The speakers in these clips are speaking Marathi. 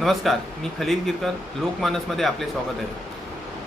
नमस्कार मी खलील गिरकर लोकमानसमध्ये आपले स्वागत आहे.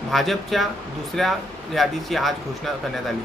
भाजपच्या दुसऱ्या यादीची आज घोषणा करण्यात आली.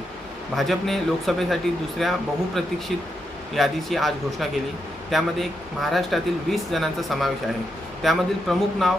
भाजपने लोकसभेसाठी दुसऱ्या बहुप्रतीक्षित यादीची आज घोषणा केली. त्यामध्ये एक महाराष्ट्रातील वीस जणांचा समावेश आहे. त्यामधील प्रमुख नाव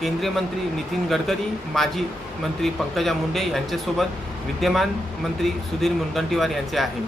केंद्रीय मंत्री नितीन गडकरी माजी मंत्री पंकजा मुंडे यांच्यासोबत विद्यमान मंत्री सुधीर मुनगंटीवार यांचे आहे.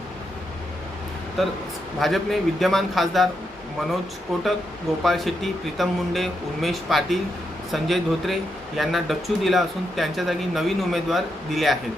तर भाजपने विद्यमान खासदार मनोज कोटक गोपाळ शेट्टी प्रीतम मुंडे उमेश पाटील संजय धोत्रे यांना डच्चू दिला असून त्यांच्या जागी नवीन उमेदवार दिले आहेत.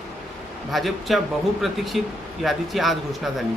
भाजपच्या बहुप्रतीक्षित यादीची आज घोषणा झाली.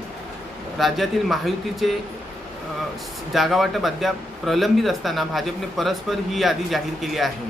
राज्यातील महायुतीचे जागावाटप अद्याप प्रलंबित असताना भाजपने परस्पर ही यादी जाहीर केली आहे.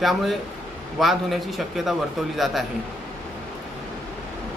त्यामुळे वाद होण्याची शक्यता वर्तवली जात आहे.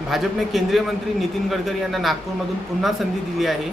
भाजपने केंद्रीय मंत्री नितीन गडकरी यांना नागपूरमधून पुन्हा संधी दिली आहे.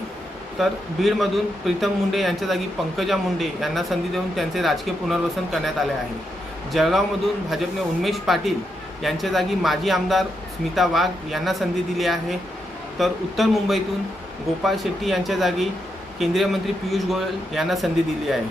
तर बीडमधून प्रीतम मुंडे यांच्या जागी पंकजा मुंडे यांना संधी देऊन त्यांचे राजकीय पुनर्वसन करण्यात आले आहे. जळगावमधून भाजपने उन्मेष पाटील यांच्या जागी माजी आमदार स्मिता वाघ यांना संधी दिली आहे. तर उत्तर मुंबईतून गोपाळ शेट्टी यांच्या जागी केंद्रीय मंत्री पियुष गोयल यांना संधी दिली आहे.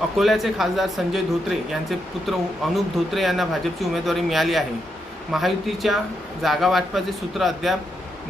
अकोल्याचे खासदार संजय धोत्रे यांचे पुत्र अनुप धोत्रे यांना भाजपची उमेदवारी मिळाली आहे. महायुतीच्या जागा वाटपाचे सूत्र अद्याप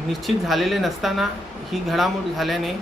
निश्चित झालेले नसताना ही घडामोड झाल्याने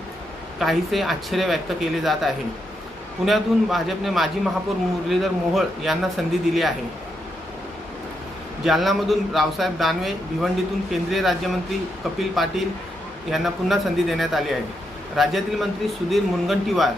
काहीसे आश्चर्य व्यक्त केले जात आहे. पुण्यातून भाजपने माजी महापौर मुरलीधर मोहोळ यांना संधी दिली आहे. जालनामधून रावसाहेब दानवे भिवंडीतून केंद्रीय राज्यमंत्री कपिल पाटील यांना पुन्हा संधी देण्यात आली आहे. राज्यातील मंत्री सुधीर मुनगंटीवार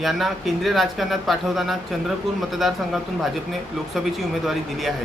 यांना केंद्रीय राजकारणात पाठवताना चंद्रपूर मतदारसंघातून भाजपने लोकसभेची उमेदवारी दिली आहे.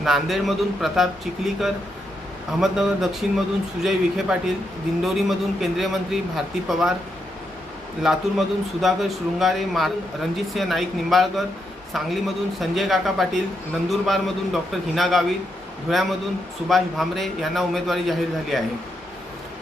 नांदेडमधून प्रताप चिखलीकर अहमदनगर दक्षिणमधून सुजय विखे पाटील दिंडोरीमधून केंद्रीय मंत्री भारती पवार लातूरमधून सुधाकर शृंगारे मार रणजितसिंह नाईक निंबाळकर सांगलीमधून संजय काका पाटील नंदुरबारमधून डॉक्टर हिना गावित धुळ्यामधून सुभाष भामरे यांना उमेदवारी जाहीर झाली आहे.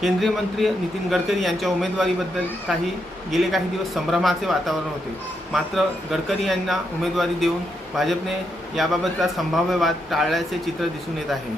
केंद्रीय मंत्री नितीन गडकरी यांच्या उमेदवारीबद्दल काही गेले काही दिवस संभ्रमाचे वातावरण होते. मात्र गडकरी यांना उमेदवारी देऊन भाजपने याबाबतचा संभाव्य वाद टाळल्याचे चित्र दिसून येत आहे.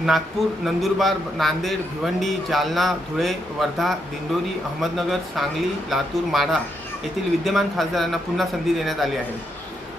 नागपूर नंदुरबार नांदेड भिवंडी जालना धुळे वर्धा दिंडोरी अहमदनगर सांगली लातूर माढा येथील विद्यमान खासदारांना पुन्हा संधी देण्यात आली आहे.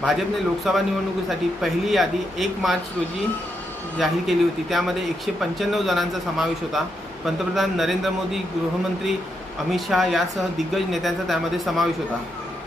भाजपने लोकसभा निवडणुकीसाठी पहिली यादी एक मार्च रोजी जाहीर केली होती. त्यामध्ये एकशे पंच्याण्णव जणांचा समावेश होता. पंतप्रधान नरेंद्र मोदी गृहमंत्री अमित शहा यासह दिग्गज नेत्यांचा त्यामध्ये समावेश होता.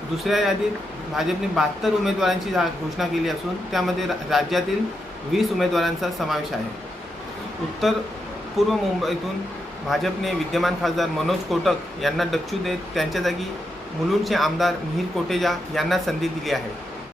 दुसऱ्या यादीत भाजपने बहात्तर उमेदवारांची जा घोषणा केली असून त्यामध्ये रा राज्यातील वीस उमेदवारांचा समावेश आहे. उत्तर पूर्व मुंबईतून भाजपने विद्यमान खासदार मनोज कोटक यांना डच्चू देत त्यांच्या जागी मुलुंडचे आमदार मिहीर कोटेजा यांना संधी दिली आहे.